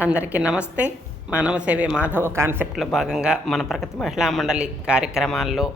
అందరికీ నమస్తే. మానవ సేవే మాధవ కాన్సెప్ట్లో భాగంగా మన ప్రగతి మహిళా మండలి కార్యక్రమాల్లో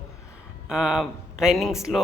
ట్రైనింగ్స్లో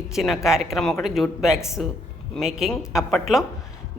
ఇచ్చిన కార్యక్రమం ఒకటి జూట్ బ్యాగ్స్ మేకింగ్. అప్పట్లో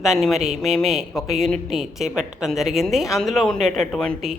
దాన్ని మరి మేమే ఒక యూనిట్ని చేపట్టడం జరిగింది. అందులో ఉండేటటువంటి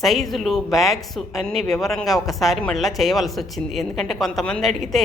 సైజులు బ్యాగ్స్ అన్నీ వివరంగా ఒకసారి మళ్ళీ చేయవలసి వచ్చింది. ఎందుకంటే కొంతమంది అడిగితే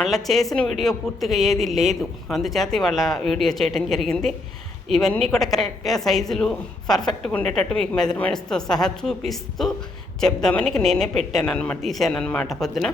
మళ్ళీ చేసిన వీడియో పూర్తిగా ఏది లేదు. అందుచేత ఇవాళ వీడియో చేయటం జరిగింది. ఇవన్నీ కూడా కరెక్ట్గా సైజులు పర్ఫెక్ట్గా ఉండేటట్టు మీకు మెజర్మెంట్స్తో సహా చూపిస్తూ చెప్దామని నేనే పెట్టాను అనమాట తీసాను అనమాట పొద్దున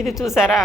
ఇది చూసారా?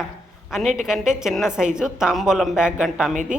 అన్నిటికంటే చిన్న సైజు తాంబూలం బ్యాగ్ అంటాం ఇది.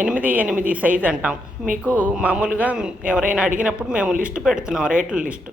ఎనిమిది ఎనిమిది సైజ్ అంటాం. మీకు మామూలుగా ఎవరైనా అడిగినప్పుడు మేము లిస్ట్ పెడుతున్నాం రేట్ల లిస్టు.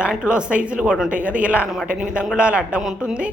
దాంట్లో సైజులు కూడా ఉంటాయి కదా ఇలా అనమాట ఎనిమిది అంగుళాలు అడ్డం ఉంటుంది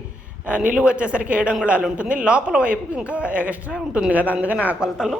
నిలువు వచ్చేసరికి ఏడు అంగుళాలు ఉంటుంది. లోపల వైపుకి ఇంకా ఎక్స్ట్రా ఉంటుంది కదా అందుకని ఆ కొలతలు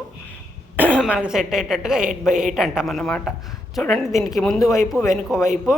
మనకు సెట్ అయ్యేటట్టుగా ఎయిట్ బై ఎయిట్ అంటాం అన్నమాట. చూడండి దీనికి ముందు వైపు వెనుక వైపు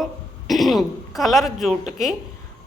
కలర్ జూట్కి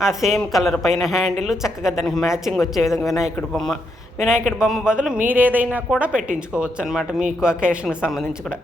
ఆ సేమ్ కలర్ పైన హ్యాండిల్ చక్కగా దానికి మ్యాచింగ్ వచ్చే విధంగా వినాయకుడి బొమ్మ. వినాయకుడి బొమ్మ బదులు మీరేదైనా కూడా పెట్టించుకోవచ్చు అనమాట మీకు అకేషన్కి సంబంధించి కూడా.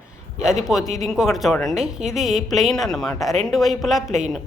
అది పోతే ఇది ఇంకొకటి చూడండి ఇది ప్లెయిన్ అన్నమాట రెండు వైపులా ప్లెయిన్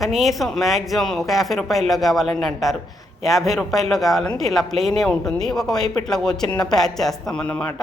కనీసం మ్యాక్సిమం ఒక యాభై రూపాయల్లో కావాలండి అంటారు. యాభై రూపాయల్లో కావాలంటే ఇలా ప్లెయినే ఉంటుంది. ఒకవైపు ఇట్లా ఓ చిన్న ప్యాచ్ చేస్తామన్నమాట.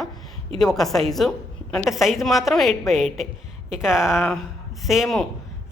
ఇది ఒక సైజు. అంటే సైజు మాత్రం ఎయిట్ బై ఎయిట్. ఇక సేమ్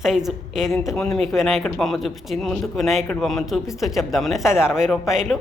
సైజు. ఏది ఇంతకుముందు మీకు వినాయకుడి బొమ్మ చూపించింది ముందుకు వినాయకుడి బొమ్మను చూపిస్తూ చెప్దామనేసి అది అరవై రూపాయలు.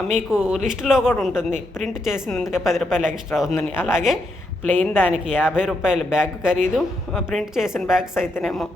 మీకు లిస్టులో కూడా ఉంటుంది. ప్రింట్ చేసినందుకే పది రూపాయలు ఎక్స్ట్రా అవుతుందని. అలాగే ప్లెయిన్ దానికి యాభై రూపాయలు బ్యాగ్ ఖరీదు. ప్రింట్ చేసిన బ్యాగ్స్ అయితేనేమో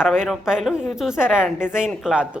అరవై రూపాయలు. ఇవి చూసారా? Design cloth.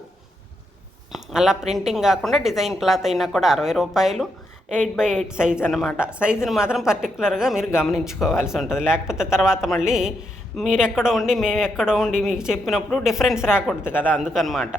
అలా ప్రింటింగ్ కాకుండా డిజైన్ క్లాత్ అయినా కూడా అరవై రూపాయలు. ఎయిట్ బై ఎయిట్ సైజ్ అనమాట సైజుని మాత్రం పర్టికులర్గా మీరు గమనించుకోవాల్సి ఉంటుంది. లేకపోతే తర్వాత మళ్ళీ మీరు ఎక్కడో ఉండి మేము ఎక్కడో ఉండి మీకు చెప్పినప్పుడు డిఫరెన్స్ రాకూడదు కదా అందుకనమాట.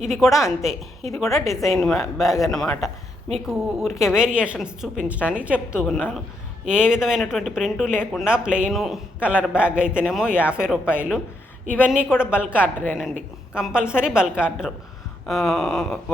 ఇది కూడా అంతే. ఇది కూడా డిజైన్ బ్యాగ్ అన్నమాట. మీకు ఊరికే వేరియేషన్స్ చూపించడానికి చెప్తూ ఉన్నాను. ఏ విధమైనటువంటి ప్రింటు లేకుండా ప్లెయిన్ కలర్ బ్యాగ్ అయితేనేమో యాభై రూపాయలు. ఇవన్నీ కూడా బల్క్ ఆర్డరేనండి. Compulsory bulk order.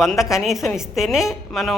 వంద కనీసం ఇస్తేనే మనం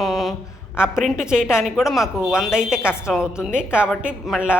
ఆ ప్రింట్ చేయటానికి కూడా మాకు వంద అయితే కష్టం అవుతుంది. కాబట్టి మళ్ళా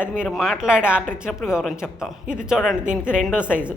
అది మీరు మాట్లాడి ఆర్డర్ ఇచ్చినప్పుడు వివరం చెప్తాం. ఇది చూడండి దీనికి రెండో సైజు.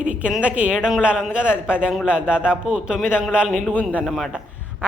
ఇది కిందకి ఏడు అంగుళాలు ఉంది కదా అది పది అంగుళాలు. దాదాపు తొమ్మిది అంగుళాలు నిలువు ఉందన్నమాట.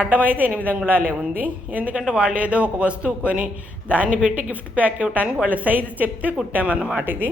అడ్డం అయితే ఎనిమిది అంగుళాలే ఉంది. ఎందుకంటే వాళ్ళు ఏదో ఒక వస్తువు కొని దాన్ని పెట్టి గిఫ్ట్ ప్యాక్ ఇవ్వడానికి వాళ్ళ సైజు చెప్తే కుట్టామన్నమాట ఇది.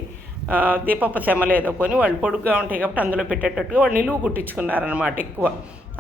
దీపపు చెమలు ఏదో కొని వాళ్ళు పొడుగ్గా ఉంటాయి కాబట్టి అందులో పెట్టేటట్టుగా వాళ్ళు నిలువు కుట్టించుకున్నారనమాట ఎక్కువ.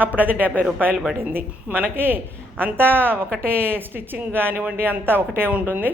అప్పుడు అది డెబ్బై రూపాయలు పడింది. మనకి అంతా ఒకటే స్టిచ్చింగ్ కానివ్వండి అంతా ఒకటే ఉంటుంది.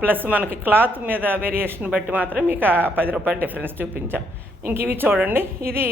ప్లస్ మనకి క్లాత్ మీద వేరియేషన్ బట్టి మాత్రం మీకు ఆ పది రూపాయలు డిఫరెన్స్ చూపించాం. ఇంక ఇవి చూడండి. ఇది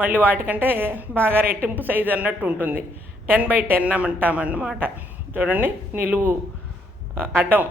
మళ్ళీ వాటికంటే బాగా రెట్టింపు సైజు అన్నట్టు ఉంటుంది. టెన్ బై టెన్ అమ్మంటామన్నమాట చూడండి. నిలువు అడ్డం.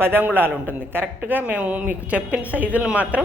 పది అంగుళాలు ఉంటుంది కరెక్ట్గా మేము మీకు చెప్పిన సైజులు మాత్రం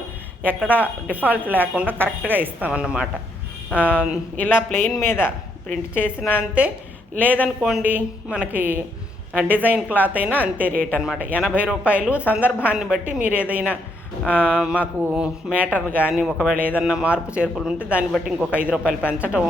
ఎక్కడ డిఫాల్ట్ లేకుండా కరెక్ట్గా ఇస్తామన్నమాట. ఇలా ప్లెయిన్ మీద ప్రింట్ చేసినా అంతే లేదనుకోండి మనకి డిజైన్ క్లాత్ అయినా అంతే రేట్ అనమాట ఎనభై రూపాయలు సందర్భాన్ని బట్టి మీరు ఏదైనా మాకు మేటర్ కానీ ఒకవేళ ఏదన్నా మార్పు చేర్పులు ఉంటే దాన్ని బట్టి ఇంకొక ఐదు రూపాయలు పెంచటం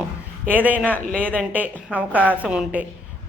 ఏదైనా లేదంటే అవకాశం ఉంటే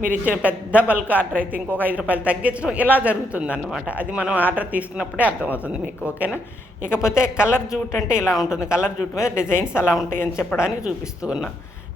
మీరు ఇచ్చిన పెద్ద బల్క్ ఆర్డర్ అయితే ఇంకొక ఐదు రూపాయలు తగ్గించడం ఇలా జరుగుతుంది అన్నమాట అది మనం ఆర్డర్ తీసుకున్నప్పుడే అర్థమవుతుంది మీకు ఓకేనా? ఇకపోతే కలర్ జూట్ అంటే ఇలా ఉంటుంది. కలర్ జూట్ మీద డిజైన్స్ అలా ఉంటాయి అని చెప్పడానికి చూపిస్తూ ఉన్నా.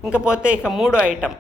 ఇంకపోతే ఇక మూడో ఐటమ్.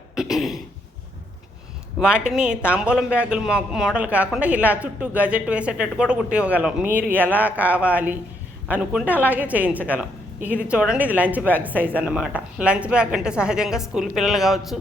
వాటిని తాంబూలం బ్యాగులు మో మోడల్ కాకుండా ఇలా చుట్టూ గజెట్ వేసేటట్టు కూడా కుట్టి ఇవ్వగలం మీరు ఎలా కావాలి అనుకుంటే అలాగే చేయించగలం. ఇది చూడండి ఇది లంచ్ బ్యాగ్ సైజ్ అన్నమాట. లంచ్ బ్యాగ్ అంటే సహజంగా స్కూల్ పిల్లలు కావచ్చు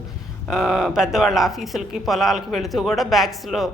పెద్దవాళ్ళ ఆఫీసులకి పొలాలకి వెళుతూ కూడా బ్యాగ్స్లో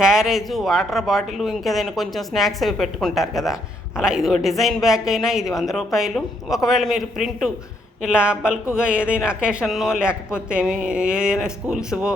క్యారేజ్ వాటర్ బాటిల్ ఇంకేదైనా కొంచెం స్నాక్స్ అవి పెట్టుకుంటారు కదా. అలా ఇది డిజైన్ బ్యాగ్ అయినా ఇది వంద రూపాయలు. ఒకవేళ మీరు ప్రింటు ఇలా బల్క్గా ఏదైనా అకేషన్నో లేకపోతే ఏదైనా స్కూల్స్వో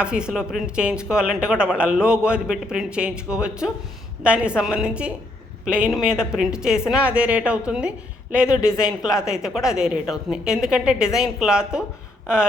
ఆఫీసులో ప్రింట్ చేయించుకోవాలంటే కూడా వాళ్ళ లోగో అది పెట్టి ప్రింట్ చేయించుకోవచ్చు. దానికి సంబంధించి ప్లెయిన్ మీద ప్రింట్ చేసినా అదే రేట్ అవుతుంది. లేదు డిజైన్ క్లాత్ అయితే కూడా అదే రేట్ అవుతుంది. ఎందుకంటే డిజైన్ క్లాత్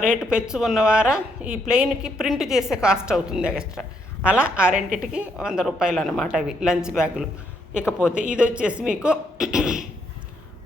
రేటు పెచ్చు ఉన్నవారా ఈ ప్లెయిన్కి ప్రింట్ చేసే కాస్ట్ అవుతుంది ఎక్స్ట్రా. అలా ఆ రెంటిటికి వంద రూపాయలు అన్నమాట అవి లంచ్ బ్యాగులు. ఇకపోతే ఇది వచ్చేసి మీకు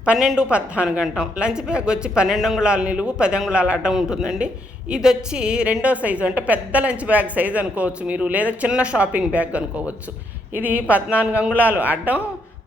పన్నెండు పద్నాలుగు అంటాం. లంచ్ బ్యాగ్ వచ్చి పన్నెండు అంగుళాల నిలువు పది అంగుళాల అడ్డం ఉంటుందండి. ఇది వచ్చి రెండో సైజు అంటే పెద్ద లంచ్ బ్యాగ్ సైజ్ అనుకోవచ్చు మీరు లేదా చిన్న షాపింగ్ బ్యాగ్ అనుకోవచ్చు. ఇది పద్నాలుగు అంగుళాలు అడ్డం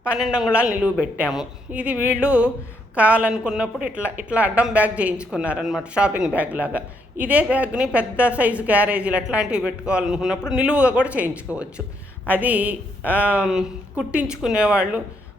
పన్నెండు అంగుళాలు నిలువు పెట్టాము. ఇది వీళ్ళు కావాలనుకున్నప్పుడు ఇట్లా ఇట్లా అడ్డం బ్యాగ్ చేయించుకున్నారనమాట షాపింగ్ బ్యాగ్ లాగా. ఇదే బ్యాగ్ని పెద్ద సైజు క్యారేజీలు అట్లాంటివి పెట్టుకోవాలనుకున్నప్పుడు నిలువుగా కూడా చేయించుకోవచ్చు. అది కుట్టించుకునేవాళ్ళు కుట్టించుకునే వాళ్ళు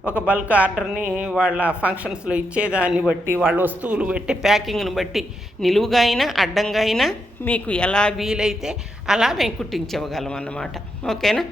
ఒక బల్క్ ఆర్డర్ని వాళ్ళ ఫంక్షన్స్లో ఇచ్చేదాన్ని బట్టి వాళ్ళ వస్తువులు పెట్టి ప్యాకింగ్ని బట్టి నిలువుగా అయినా అడ్డంగా అయినా మీకు ఎలా వీలైతే అలా మేము కుట్టించవగలం అన్నమాట ఓకేనా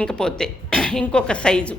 ఇంకపోతే ఇంకొక సైజు.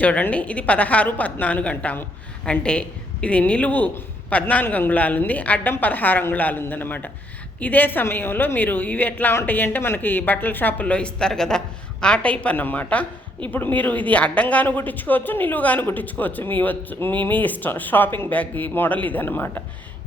చూడండి ఇది పదహారు పద్నాలుగు అంటాము. అంటే ఇది నిలువు పద్నాలుగు అంగుళాలు ఉంది అడ్డం పదహారు అంగుళాలు ఉందన్నమాట ఇదే సమయంలో మీరు ఇవి ఎట్లా ఉంటాయి అంటే మనకి బట్టల షాపుల్లో ఇస్తారు కదా ఆ టైప్ అన్నమాట. ఇప్పుడు మీరు ఇది అడ్డంగాను కుట్టించుకోవచ్చు నిలువుగాను కుట్టించుకోవచ్చు. మీ వచ్చు మీ మీ ఇష్టం షాపింగ్ బ్యాగ్ మోడల్ ఇది అనమాట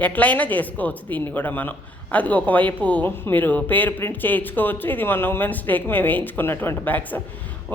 ఎట్లయినా చేసుకోవచ్చు దీన్ని కూడా మనం. అది ఒకవైపు మీరు పేరు ప్రింట్ చేయించుకోవచ్చు. ఇది మొన్న ఉమెన్స్ డేకి మేము వేయించుకున్నటువంటి బ్యాగ్స్.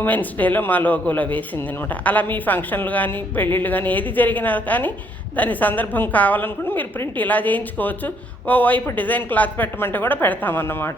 ఉమెన్స్ డేలో మా లోగోలో వేసింది అనమాట. అలా మీ ఫంక్షన్లు కానీ పెళ్ళిళ్ళు కానీ ఏది జరిగినా కానీ దాని సందర్భం కావాలనుకుంటే మీరు ప్రింట్ ఇలా చేయించుకోవచ్చు. ఓ వైపు డిజైన్ క్లాత్ పెట్టమంటే కూడా పెడతామన్నమాట.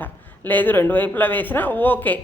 లేదు రెండు వైపులా వేసినా ఓకే.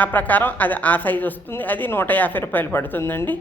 ఆ ప్రకారం అది ఆ సైజు వస్తుంది. అది నూట యాభై రూపాయలు పడుతుందండి.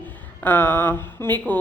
మీకు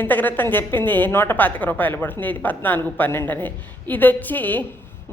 ఇంత క్రితం చెప్పింది నూట పాతిక రూపాయలు పడుతుంది. ఇది పద్నాలుగు పన్నెండు అని. ఇది వచ్చి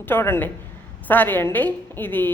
చూడండి సారీ అండి. ఇది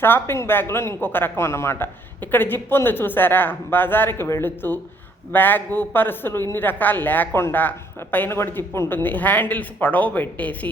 షాపింగ్ బ్యాగ్లో ఇంకొక రకం అన్నమాట. ఇక్కడ జిప్ ఉంది చూసారా? బజారుకి వెళుతూ బ్యాగు పర్సులు ఇన్ని రకాలు లేకుండా పైన కూడా జిప్ ఉంటుంది. హ్యాండిల్స్ పొడవు పెట్టేసి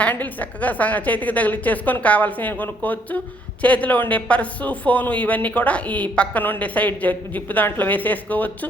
హ్యాండిల్స్ చక్కగా చేతికి తగిలిచ్చేసుకొని కావాల్సినవి కొనుక్కోవచ్చు. చేతిలో ఉండే పర్సు ఫోను ఇవన్నీ కూడా ఈ పక్కన ఉండే సైడ్ జిప్పు దాంట్లో వేసేసుకోవచ్చు.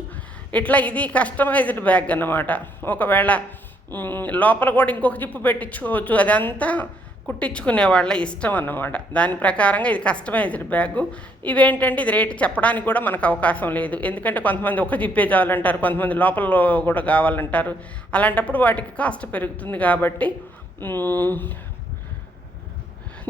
ఇట్లా ఇది కస్టమైజ్డ్ బ్యాగ్ అన్నమాట. ఒకవేళ లోపల కూడా ఇంకొక జిప్పు పెట్టించుకోవచ్చు. అదంతా కుట్టించుకునే వాళ్ళ ఇష్టం అన్నమాట దాని ప్రకారంగా ఇది కస్టమైజ్డ్ బ్యాగు. ఇవేంటంటే ఇది రేటు చెప్పడానికి కూడా మనకు అవకాశం లేదు. ఎందుకంటే కొంతమంది ఒక జిప్పే కావాలంటారు కొంతమంది లోపల కూడా కావాలంటారు. అలాంటప్పుడు వాటికి కాస్ట్ పెరుగుతుంది కాబట్టి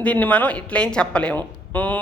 దీన్ని మనం ఇట్లేం చెప్పలేము.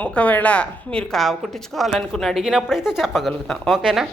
ఒకవేళ మీరు కావు కుట్టించుకోవాలనుకుని అడిగినప్పుడైతే చెప్పగలుగుతాం. ఓకేనా?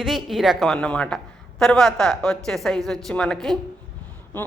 ఇది ఈ రకం అన్నమాట. తర్వాత వచ్చే సైజు వచ్చి మనకి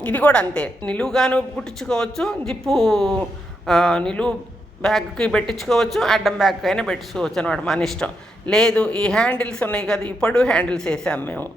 ఇది కూడా అంతే. నిలువుగాను కుట్టించుకోవచ్చు జిప్పు నిలువు బ్యాగ్కి పెట్టించుకోవచ్చు అడ్డం బ్యాగ్ అయినా పెట్టించుకోవచ్చు అనమాట మన ఇష్టం. లేదు ఈ హ్యాండిల్స్ ఉన్నాయి కదా ఈ హ్యాండిల్స్ వేసాం మేము.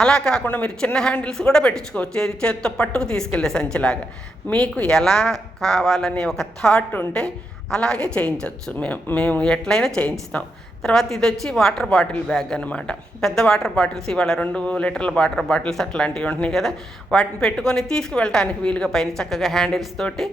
అలా కాకుండా మీరు చిన్న హ్యాండిల్స్ కూడా పెట్టించుకోవచ్చు ఏది చేతితో పట్టుకు తీసుకెళ్ళే సంచిలాగా. మీకు ఎలా కావాలనే ఒక థాట్ ఉంటే అలాగే చేయించవచ్చు మేము మేము ఎట్లయినా చేయించుతాం. తర్వాత ఇది వచ్చి వాటర్ బాటిల్ బ్యాగ్ అనమాట పెద్ద వాటర్ బాటిల్స్ ఇవాళ రెండు లీటర్ల వాటర్ బాటిల్స్ అట్లాంటివి ఉంటున్నాయి కదా. వాటిని పెట్టుకొని తీసుకువెళ్ళటానికి వీలుగా పైన చక్కగా హ్యాండిల్స్ తోటి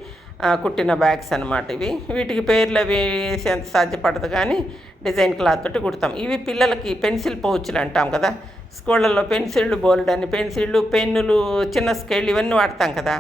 కుట్టిన బ్యాగ్స్ అనమాట ఇవి. వీటికి పేర్లు అవి వేసేంత సాధ్యపడదు కానీ డిజైన్ క్లాత్ తోటి కుడతాం. ఇవి పిల్లలకి పెన్సిల్ పౌచ్లు అంటాం కదా. స్కూళ్ళల్లో పెన్సిళ్ళు బోల్డ్ అని పెన్సిళ్ళు పెన్నులు చిన్న స్కేళ్ళు ఇవన్నీ వాడతాం కదా.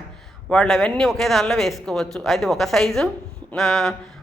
వాళ్ళు అవన్నీ ఒకే దానిలో వేసుకోవచ్చు. అది ఒక సైజు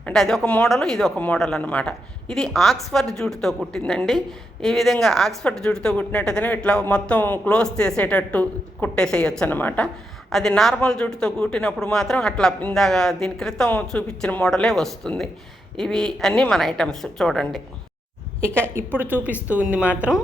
అంటే అది ఒక మోడల్ ఇది ఒక మోడల్ అనమాట ఇది ఆక్స్ఫర్డ్ జూటుతో కుట్టిందండి. ఈ విధంగా ఆక్స్ఫర్డ్ జూటుతో కుట్టినట్టయితేనే ఇట్లా మొత్తం క్లోజ్ చేసేటట్టు కుట్టేసేయచ్చు అనమాట అది నార్మల్ జూటుతో కుట్టినప్పుడు మాత్రం అట్లా ఇందాక దీని క్రితం చూపించిన మోడలే వస్తుంది. ఇవి అన్నీ మన ఐటమ్స్ చూడండి. ఇక ఇప్పుడు చూపిస్తూ ఉంది మాత్రం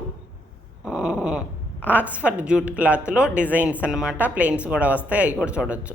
ఆక్స్ఫర్డ్ జూట్ క్లాత్లో డిజైన్స్ అన్నమాట. ప్లెయిన్స్ కూడా వస్తాయి అవి కూడా చూడొచ్చు.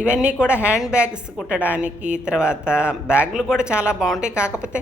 ఇవన్నీ కూడా హ్యాండ్ బ్యాగ్స్ కుట్టడానికి తర్వాత బ్యాగులు కూడా చాలా బాగుంటాయి. కాకపోతే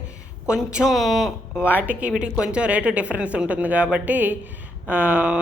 కొంచెం వాటికి వీటికి కొంచెం రేటు డిఫరెన్స్ ఉంటుంది కాబట్టి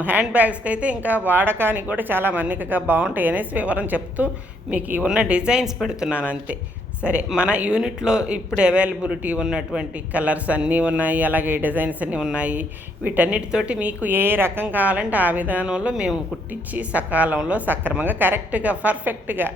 హ్యాండ్ బ్యాగ్స్కి అయితే ఇంకా వాడకానికి కూడా చాలా మన్నికగా బాగుంటాయి అనేసి వివరం చెప్తూ మీకు ఉన్న డిజైన్స్ పెడుతున్నాను అంతే. సరే మన యూనిట్లో ఇప్పుడు అవైలబిలిటీ ఉన్నటువంటి కలర్స్ అన్నీ ఉన్నాయి అలాగే డిజైన్స్ అన్నీ ఉన్నాయి. వీటన్నిటితోటి మీకు ఏ రకం కావాలంటే ఆ విధానంలో మేము కుట్టించి సకాలంలో సక్రమంగా కరెక్ట్గా పర్ఫెక్ట్గా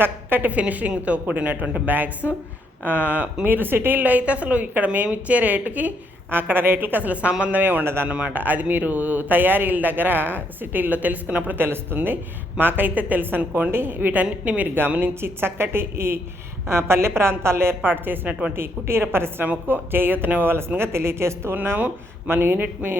చక్కటి ఫినిషింగ్తో కూడినటువంటి బ్యాగ్స్. మీరు సిటీల్లో అయితే అసలు ఇక్కడ మేము ఇచ్చే రేటుకి అక్కడ రేట్లకి అసలు సంబంధమే ఉండదన్నమాట. అది మీరు తయారీల దగ్గర సిటీల్లో తెలుసుకున్నప్పుడు తెలుస్తుంది. మాకైతే తెలుసు అనుకోండి వీటన్నిటిని మీరు గమనించి చక్కటి ఈ పల్లె ప్రాంతాల్లో ఏర్పాటు చేసినటువంటి కుటీర పరిశ్రమకు చేయూతనివ్వవలసిందిగా తెలియజేస్తూ ఉన్నాము. మన యూనిట్ మీ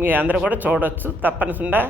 మీ అందరూ కూడా చూడొచ్చు. తప్పనిసరిగా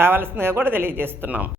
రావాల్సిందిగా కూడా తెలియజేస్తున్నాము.